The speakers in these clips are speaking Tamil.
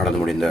நடந்து முடிந்த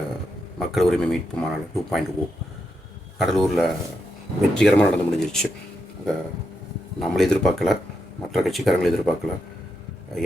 மக்கள் உரிமை மீட்பு மாநாடு டூ பாயிண்ட் ஓ oh. கடலூரில் வெற்றிகரமாக நடந்து முடிஞ்சிருச்சு. அதை நம்மளே எதிர்பார்க்கல மற்ற கட்சிக்காரங்களை எதிர்பார்க்கல.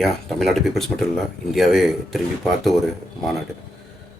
ஏன் தமிழ்நாட்டு பீப்புள்ஸ் மட்டும் இல்லை இந்தியாவே திரும்பி பார்த்த ஒரு மாநாடு.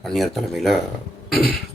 அந்நியார் தலைமையில்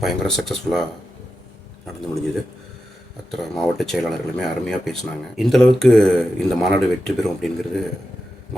பயங்கர சக்ஸஸ்ஃபுல்லாக நடந்து முடிஞ்சுது. அத்தனை மாவட்ட செயலாளர்களுமே அருமையாக பேசினாங்க. இந்த அளவுக்கு இந்த மாநாடு வெற்றி பெறும் அப்படிங்கிறது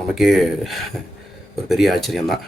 நமக்கே ஒரு பெரிய ஆச்சரியம்தான்.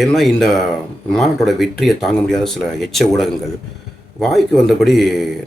ஏன்னா இந்த மாநாட்டோட வெற்றியை தாங்க முடியாத சில எச்ச ஊடகங்கள் வாய்க்கு வந்தபடி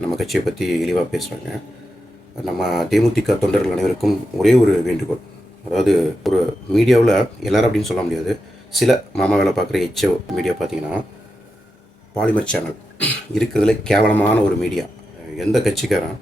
நம்ம கட்சியை பற்றி இழிவாக பேசுகிறாங்க நம்ம தேமுதிக தொண்டர்கள் அனைவருக்கும் ஒரே ஒரு வேண்டுகோள். அதாவது ஒரு மீடியாவில் எல்லாரும் அப்படின்னு சொல்ல முடியாது. சில மாமா வேலை பார்க்குற எச்ச மீடியா பார்த்தீங்கன்னா பாலிமர் சேனல். இருக்கிறதுல கேவலமான ஒரு மீடியா. எந்த கட்சிக்காரன்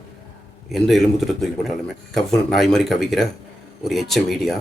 எந்த எலும்பு துட்டு தூக்கி போட்டாலுமே கவ் நாய் மாதிரி கவிக்கிற ஒரு எச்ச மீடியா.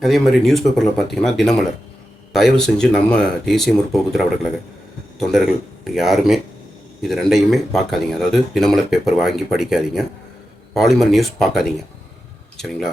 அதே மாதிரி நியூஸ் பேப்பரில் பார்த்தீங்கன்னா தினமலர். தயவு செஞ்சு நம்ம தேசிய முற்போக்கு திராவிட கழக தொண்டர்கள் யாருமே இது ரெண்டையுமே பார்க்காதீங்க. அதாவது தினமலர் பேப்பர் வாங்கி படிக்காதீங்க. பாலிமர் நியூஸ் பார்க்காதீங்க. சரிங்களா?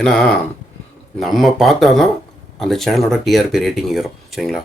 ஏன்னா நம்ம பார்த்தா தான் அந்த சேனலோட டிஆர்பி ரேட்டிங் ஏறும். சரிங்களா?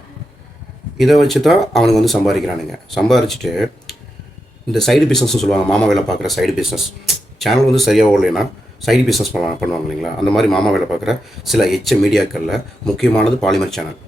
இதை வச்சு தான் அவனுங்க வந்து சம்பாதிக்கிறானுங்க. சம்பாரிச்சிட்டு இந்த சைடு பிஸ்னஸ்னு சொல்லுவாங்க மாமா வேலை பார்க்குற சைடு பிஸ்னஸ் சேனல் வந்து சரியாக ஓடலைன்னா சைடு பிஸ்னஸ் பண்ணுவாங்க பண்ணுவாங்க இல்லைங்களா? அந்த மாதிரி மாமா வேலை பார்க்குற சில எச்ச மீடியாக்களில் முக்கியமானது பாலிமர் சேனல்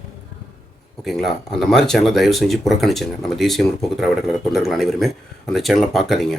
ஓகேங்களா? அந்த மாதிரி சேனலை தயவு செஞ்சு புறக்கணிச்சுங்க. நம்ம தேசிய முற்போக்கு திராவிட கழக தொண்டர்கள் அனைவருமே அந்த சேனலை பார்க்காதீங்க.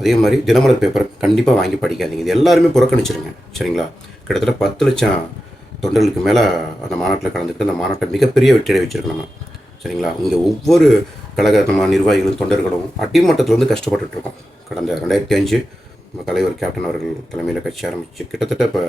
அதே மாதிரி தினமலர் பேப்பர் கண்டிப்பாக வாங்கி படிக்காதீங்க. இது எல்லாருமே புறக்கணிச்சிருங்க. சரிங்களா? கிட்டத்தட்ட பத்து லட்சம் தொண்டர்களுக்கு மேலே அந்த மாநாட்டில் கலந்துக்கிட்டு அந்த மாநாட்டை மிகப்பெரிய வெற்றியை வச்சிருக்கோம் நம்ம. சரிங்களா? இங்கே ஒவ்வொரு கழக நம்ம நிர்வாகிகளும் தொண்டர்களும் அடிமட்டத்தில் வந்து கஷ்டப்பட்டுட்டு இருக்கோம். கடந்த ரெண்டாயிரத்தி அஞ்சு நம்ம தலைவர் கேப்டன் அவர்கள் தலைமையில் கட்சி ஆரம்பித்து கிட்டத்தட்ட இப்போ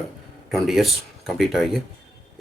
டுவெண்ட்டி இயர்ஸ் கம்ப்ளீட் ஆகி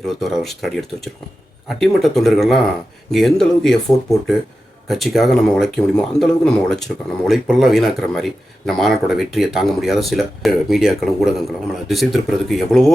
இருபத்தோரா வருஷத்துல அடி எடுத்து வச்சுருக்கோம். அடிமட்ட தொண்டர்கள்லாம் இங்கே எந்த அளவுக்கு எஃபோர்ட் போட்டு கட்சிக்காக நம்ம உழைக்க முடியுமோ அந்த அளவுக்கு நம்ம உழைச்சிருக்கோம். நம்ம உழைப்பெல்லாம் வீணாக்குற மாதிரி இந்த மாநாட்டோட வெற்றியை தாங்க முடியாத சில மீடியாக்களும் ஊடகங்களும் நம்மளை திசை திருப்புறதுக்கு எவ்வளவோ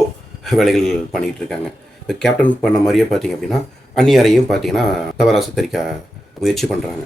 வேலைகள் பண்ணிகிட்டு இருக்காங்க. இப்போ கேப்டன் பண்ண மாதிரியே பார்த்தீங்க அப்படின்னா அந்நியாரையும் பார்த்தீங்கன்னா தவறாசு தரிக்க முயற்சி பண்ணுறாங்க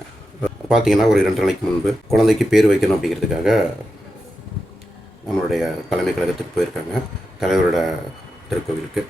பார்த்தீங்கன்னா ஒரு இரண்டு நாளைக்கு முன்பு குழந்தைக்கு பேர் வைக்கணும் அப்படிங்கிறதுக்காக நம்மளுடைய தலைமை கழகத்துக்கு போயிருக்காங்க. தலைவரோட திருக்கோவிலுக்கு.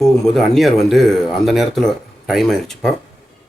போகும்போது அந்நியார் வந்து அந்த நேரத்தில் டைம் ஆயிடுச்சுப்பா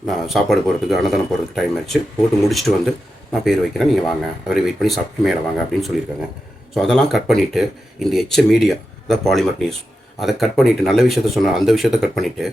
நான் சாப்பாடு போகிறதுக்கு அன்னதானம் போகிறதுக்கு டைம் ஆயிடுச்சு போட்டு முடிச்சுட்டு வந்து நான் பேர் வைக்கிறேன் நீங்கள் வாங்க. அவரை வெயிட் பண்ணி சாப்பிட்டு மேலே வாங்க அப்படின்னு சொல்லியிருக்காங்க. ஸோ அதெல்லாம் கட் பண்ணிவிட்டு இந்த எச்ச மீடியா அதான் பாலிமர் நியூஸ் அதை கட் பண்ணிவிட்டு நல்ல விஷயத்த சொன்ன அந்த விஷயத்த கட் பண்ணிவிட்டு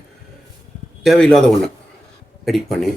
தேவையில்லாத ஒன்று எடிட் பண்ணி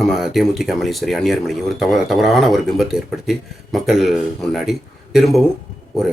நம்ம தேமுதிக மலையும் சரி அந்நியார் மலையும் ஒரு தவ தவறான ஒரு பிம்பத்தை ஏற்படுத்தி மக்கள் முன்னாடி திரும்பவும் ஒரு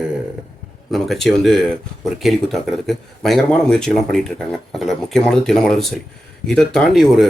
நம்ம கட்சியை வந்து ஒரு கேலி குத்தாக்குறதுக்கு பயங்கரமான முயற்சிகள்லாம் பண்ணிட்டு இருக்காங்க அதில் முக்கியமானது தினமலரும் சரி. இதை தாண்டி ஒரு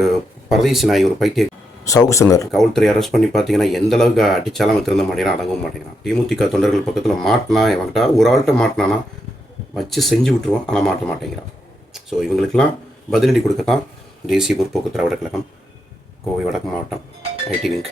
பரதேசி நாய் ஒரு பைத்திய சவுக் சங்கர் காவல்துறை அரெஸ்ட் பண்ணி பார்த்தீங்கன்னா எந்த அளவுக்கு அடிச்சாலும் அவன் திருந்த மாட்டேங்கிறான் அடங்கவும் மாட்டேங்கிறான். திமுக தொண்டர்கள் பக்கத்தில் மாட்டினா இவன்கிட்ட ஒரு ஆள்கிட்ட மாட்டினானா வச்சு செஞ்சு விட்டுருவான் ஆனால் மாட்ட மாட்டேங்கிறான். ஸோ இவங்களுக்கெல்லாம் பதிலடி கொடுக்கத்தான் தேசிய முற்போக்கு திராவிட கழகம் கோவை வடக்கு மாவட்டம் ஐடி விங்க்.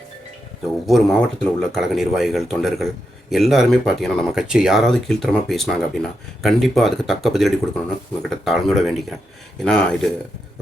இந்த ஒவ்வொரு மாவட்டத்தில் உள்ள கழக நிர்வாகிகள் தொண்டர்கள் எல்லாருமே பார்த்தீங்கன்னா நம்ம கட்சியை யாராவது கீழ்த்தரமாக பேசினாங்க அப்படின்னா கண்டிப்பாக அதுக்கு தக்க பதிலடி கொடுக்கணும்னு உங்ககிட்ட தாழ்மையோட வேண்டிக்கிறேன். ஏன்னா இது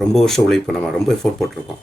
ரொம்ப வருஷம் உழைப்பு நம்ம ரொம்ப எஃபோர்ட் போட்டிருக்கோம்.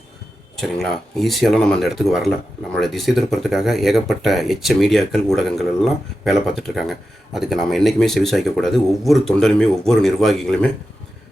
சரிங்களா? ஈஸியாலாம் நம்ம அந்த இடத்துக்கு வரல. நம்மளோட திசை திருப்பறதுக்காக ஏகப்பட்ட எச்ச மீடியாக்கள் ஊடகங்கள் எல்லாம் வேலை பார்த்துட்ருக்காங்க அதுக்கு நம்ம என்றைக்குமே செவிசாய்க்கக்கூடாது ஒவ்வொரு தொண்டருமே ஒவ்வொரு நிர்வாகிகளுமே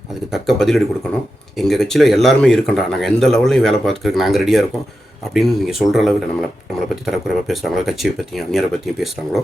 அதுக்கு தக்க பதிலடி கொடுக்கணும். எங்கள் கட்சியில் எல்லாருமே இருக்கண்டா நாங்கள் எந்த லெவல்லையும் வேலை பார்த்துக்கிறதுக்கு நாங்கள் ரெடியாக இருக்கோம். அப்படின்னு நீங்கள் சொல்கிற அளவில் நம்மளை நம்மளை பற்றி தரக்குறைவாக பேசுகிறாங்களோ கட்சியை பற்றியும் அந்நியரை பற்றியும் பேசுகிறாங்களோ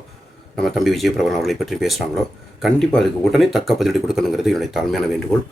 நம்ம தம்பி விஜயபிரபன் அவர்களை பற்றி பேசுகிறாங்களோ கண்டிப்பாக அதுக்கு உடனே தக்க பதிலடி கொடுக்கணுங்கிறது என்னுடைய தாழ்மையான வேண்டுகோள்.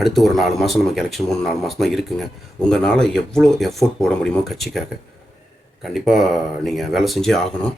அடுத்து ஒரு நாலு மாதம் நமக்கு எலெக்ஷன் மூணு நாலு மாதம் தான் இருக்குங்க. உங்களால் எவ்வளோ எஃபோர்ட் போட முடியுமோ கட்சிக்காக? கண்டிப்பாக நீங்கள் வேலை செஞ்சே ஆகணும்.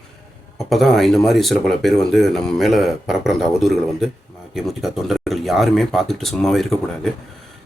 அப்போ தான் இந்த மாதிரி சில பல பேர் வந்து நம்ம மேலே பரப்புற அந்த அவதூறுகளை வந்து தேமுதிக தொண்டர்கள் யாருமே பார்த்துட்டு சும்மாவே இருக்கக்கூடாது.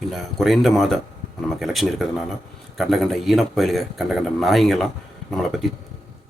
இந்த குறைந்த மாதம் நமக்கு எலெக்ஷன் இருக்கிறதுனால கண்ட கண்ட ஈனப்பயிலுக கண்ட கண்ட நாய்ங்கெல்லாம் நம்மளை பற்றி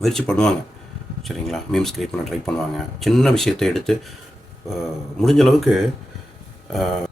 முயற்சி பண்ணுவாங்க. சரிங்களா? மீம்ஸ் கிரியேட் பண்ண ட்ரை பண்ணுவாங்க. சின்ன விஷயத்தை எடுத்து முடிஞ்ச அளவுக்கு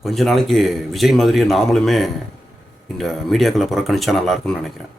கொஞ்ச நாளைக்கு விஜய் மாதிரியே நாமளுமே இந்த மீடியாக்களை புறக்கணிச்சா நல்லாயிருக்கும்னு நினைக்கிறேன்.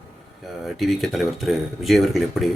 டிவிகே தலைவர் திரு விஜய் அவர்கள் எப்படி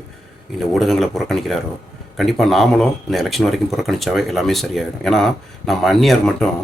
இந்த ஊடகங்களை புறக்கணிக்கிறாரோ கண்டிப்பாக நாமளும் இந்த எலெக்ஷன் வரைக்கும் புறக்கணிச்சாவே எல்லாமே சரியாயிடும். ஏன்னா நம்ம அந்நியார் மட்டும்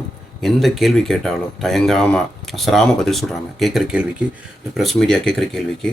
எந்த கேள்வி கேட்டாலும் தயங்காமல் அசராமல் பதில் சொல்கிறாங்க கேட்குற கேள்விக்கு இந்த ப்ரெஸ் மீடியா கேட்குற கேள்விக்கு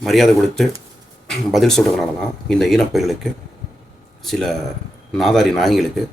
மரியாதை கொடுத்து பதில் சொல்கிறதுனால தான் இந்த ஈனப்பயிர்களுக்கு சில நாதாரி நாய்களுக்கு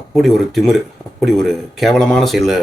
அப்படி ஒரு திமிரு அப்படி ஒரு கேவலமான செயலை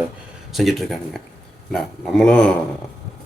செஞ்சிட்ருக்காங்க நான் நம்மளும்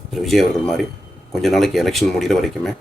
திரு. விஜய் அவர்கள் மாதிரி கொஞ்ச நாளைக்கு எலெக்ஷன் முடிகிற வரைக்குமே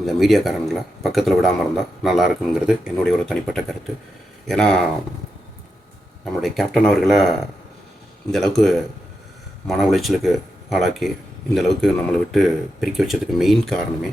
இந்த மீடியாக்காரங்களை பக்கத்தில் விடாமல் இருந்தால் நல்லா இருக்குங்கிறது என்னுடைய ஒரு தனிப்பட்ட கருத்து. ஏன்னா நம்மளுடைய கேப்டன் அவர்களை இந்த அளவுக்கு மன உளைச்சலுக்கு ஆளாக்கி இந்த அளவுக்கு நம்மளை விட்டு பிரிக்க வச்சதுக்கு மெயின் காரணமே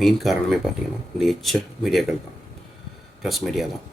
மெயின் காரணமே பார்த்திங்கன்னா இந்த எச்ச மீடியாக்கள் தான். ப்ரெஸ் மீடியா தான்.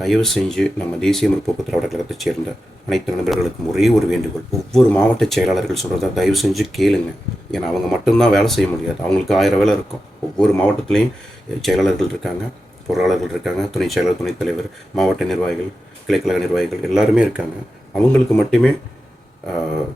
தயவு செஞ்சு நம்ம தேசிய முற்போக்கு திராவிட கழகத்தை சேர்ந்த அனைத்து நண்பர்களுக்கும் ஒரே ஒரு வேண்டுகோள். ஒவ்வொரு மாவட்ட செயலாளர்கள் சொல்கிறத தயவு செஞ்சு கேளுங்க. ஏன்னா அவங்க மட்டும்தான் வேலை செய்ய முடியாது. அவங்களுக்கு ஆயிரம் வேலை இருக்கும். ஒவ்வொரு மாவட்டத்துலேயும் செயலாளர்கள் இருக்காங்க. பொருளாளர்கள் இருக்காங்க துணை செயலாளர் துணைத் தலைவர் மாவட்ட நிர்வாகிகள் கிளைக்கழக நிர்வாகிகள் எல்லாருமே இருக்காங்க. அவங்களுக்கு மட்டுமே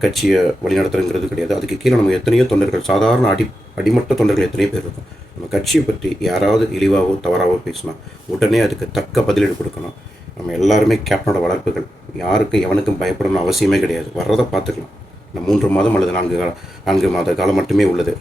கட்சியை வழிநடத்துறங்கிறது கிடையாது. அதுக்கு கீழே நம்ம எத்தனையோ தொண்டர்கள் சாதாரண அடி அடிமட்ட தொண்டர்கள் எத்தனையோ பேர் இருக்கும். நம்ம கட்சியை பற்றி யாராவது இழிவாகவோ தவறாகவோ பேசினா உடனே அதுக்கு தக்க பதிலடி கொடுக்கணும். நம்ம எல்லாருமே கேப்டனோட வளர்ப்புகள். யாருக்கும் எவனுக்கும் பயப்படணும்னு அவசியமே கிடையாது. வர்றதை பார்த்துக்கலாம். இந்த மூன்று மாதம் அல்லது நான்கு கால நான்கு மாத காலம் மட்டுமே உள்ளது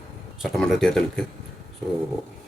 சட்டமன்ற தேர்தலுக்கு. ஸோ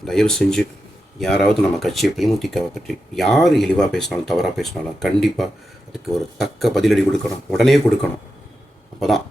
தயவு செஞ்சு யாராவது நம்ம கட்சியை தேமுதிகவை பற்றி யார் இழிவாக பேசினாலும் தவறாக பேசினாலும் கண்டிப்பாக அதுக்கு ஒரு தக்க பதிலடி கொடுக்கணும். உடனே கொடுக்கணும். அப்போ தான்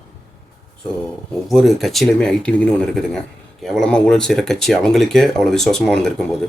ஸோ ஒவ்வொரு கட்சியிலையுமே ஐடிவிங்கன்னு ஒன்று இருக்குதுங்க. கேவலமாக ஊழல் செய்கிற கட்சி அவங்களுக்கே அவ்வளோ விசுவாசமாக அவங்க இருக்கும்போது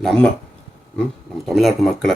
நம்ம ம், நம்ம தமிழ்நாட்டு மக்களை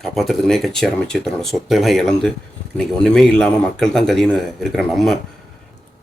காப்பாற்றுறதுக்குனே கட்சி ஆரம்பித்து தன்னோட சொத்தையெல்லாம் இழந்து இன்றைக்கி ஒன்றுமே இல்லாமல் மக்கள் தான் கதின்னு இருக்கிற நம்ம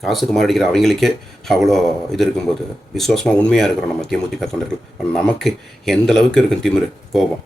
காசுக்கு மாறடிக்கிற அவங்களுக்கே அவ்வளோ இது இருக்கும்போது விசுவாசமாக உண்மையாக இருக்கிறோம் நம்ம தேமுதிக தொண்டர்கள். நமக்கு எந்த அளவுக்கு இருக்கும் திமிரு? கோபம்.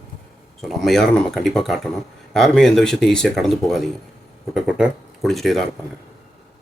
ஸோ நம்ம யாரும் நம்ம கண்டிப்பாக காட்டணும்? யாருமே எந்த விஷயத்தையும் ஈஸியாக கடந்து போகாதீங்க. கொட்டை கொட்டை குடிஞ்சிட்டே தான் இருப்பாங்க.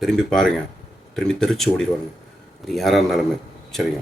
திரும்பி பாருங்கள் திரும்பி தெரிச்சு ஓடிடுவாங்க. அது யாராக இருந்தாலுமே சரிங்க.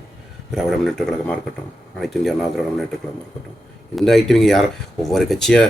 திராவிட முன்னேற்ற கழகமாக இருக்கட்டும் அனைத்து இந்திய அண்ணா திராவிட முன்னேற்ற கழகமாக இருக்கட்டும் இந்த ஐட்டமிங்க யார் ஒவ்வொரு கட்சியை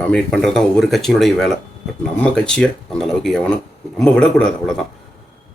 டாமினேட் பண்ணுறது தான் ஒவ்வொரு கட்சியினுடைய வேலை. பட் நம்ம கட்சியை அந்த அளவுக்கு எவனும் நம்ம விடக்கூடாது அவ்வளோதான்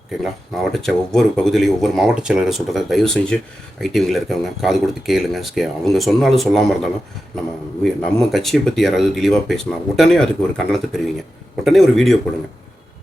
ஓகேங்களா? மாவட்ட செ ஒவ்வொரு பகுதியிலையும் ஒவ்வொரு மாவட்ட செயலரை சொல்கிறத தயவு செஞ்சு ஐடிவிங்கில் இருக்கவங்க காது கொடுத்து கேளுங்க. கே- அவங்க சொன்னாலும் சொல்லாமல் இருந்தாலும் நம்ம நம்ம கட்சியை பற்றி யாராவது தெளிவாக பேசினா உடனே அதுக்கு ஒரு கண்டனத்தை தெரிவிங்க உடனே ஒரு வீடியோ போடுங்க.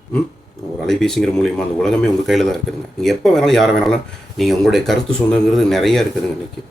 ம்? ஒரு அலைபேசிங்கிற மூலியமாக அந்த உலகமே உங்கள் கையில் தான் இருக்குதுங்க. நீங்கள் எப்போ வேணாலும் யாரை வேணாலும் நீங்கள் உங்களுடைய கருத்து சொந்தங்கிறது நிறைய இருக்குதுங்க இன்றைக்கி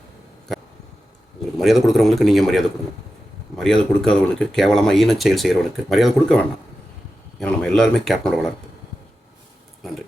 உங்களுக்கு மரியாதை கொடுக்குறவங்களுக்கு நீங்கள் மரியாதை கொடுங்க. மரியாதை கொடுக்காதவனுக்கு கேவலமாக ஈனச் செயல் செய்கிறவனுக்கு மரியாதை கொடுக்க வேண்டாம் ஏன்னா நம்ம எல்லாருமே கேப்டனோட வளர்ப்பு. நன்றி.